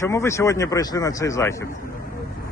Чому ви сьогодні прийшли на цей захід?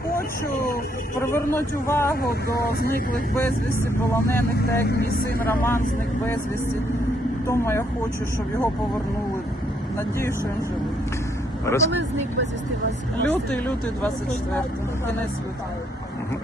Хочу привернути увагу до зниклих безвісті полонених, так як мій син Роман зник безвісті. Тому я хочу, щоб його повернули. Надію, що він живий. Роз... Коли зник безвісти вас? Лютий, лютий 24 кінець лютого.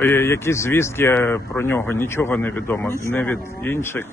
Е, Якісь звістки про нього нічого не відомо, Нічого. не від інших.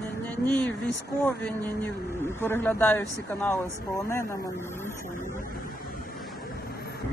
Ні, ні, ні військові, ні, ні переглядаю всі канали з полоненими, нічого не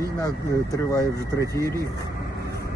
Війна е, триває вже третій рік,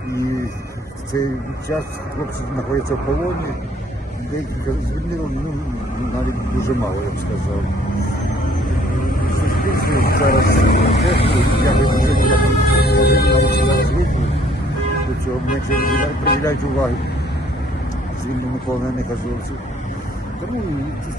і в цей час хлопці знаходяться в полоні. Деякі звільнили, ну навіть дуже мало, я б сказав. Суспільство зараз я звикли до цього менше приділяють- уваги звільненню полонених азовців. Тому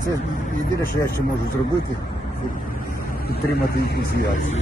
це єдине, що я ще можу зробити, підтримати їхню акцію.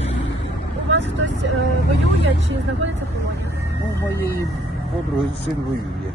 Вас хтось е, воює чи знаходиться в полоні? Ну, у моєї подруги син воює.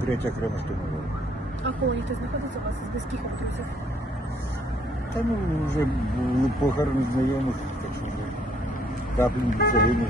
Третя окрема штурмова. А коли хтось знаходиться у вас з близьких друзів? Та ну вже були похорони знайомих, так що вже каплі, загинув.